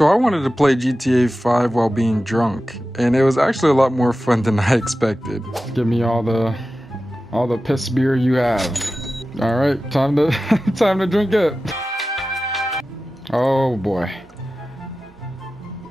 So I wanted to play GTA 5 while being drunk, and it was actually a lot more fun than I expected. Give me all the all the piss beer you have. All right, time to time to drink it. Oh boy.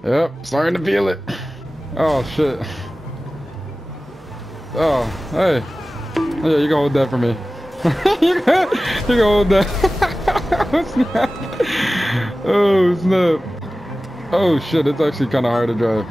Yep, starting to feel it. Oh shit. Oh, hey. Yeah, you can hold that for me. you can hold that. oh snap. Oh snap. Oh shit, it's actually kind of hard to drive.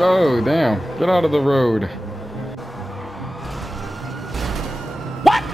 Oh damn, get out of the road. What?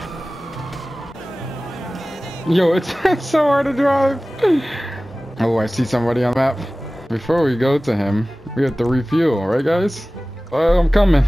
Yo, it's, it's so hard to drive. Oh, I see somebody on the map. Before we go to him, we have to refuel, right guys? Oh, I'm coming.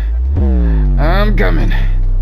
I'm coming.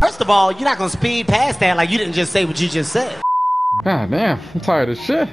First of all, you're not gonna speed past that like you didn't just say what you just said. God damn, I'm tired of shit.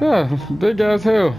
Yeah, big ass hill.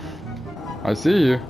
I see you.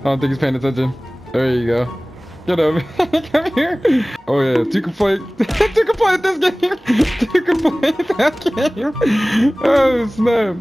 I don't think he's paying attention. There you go. Get over. Come here. Oh yeah, two can play. two can play this game. two can play that game. Oh snap.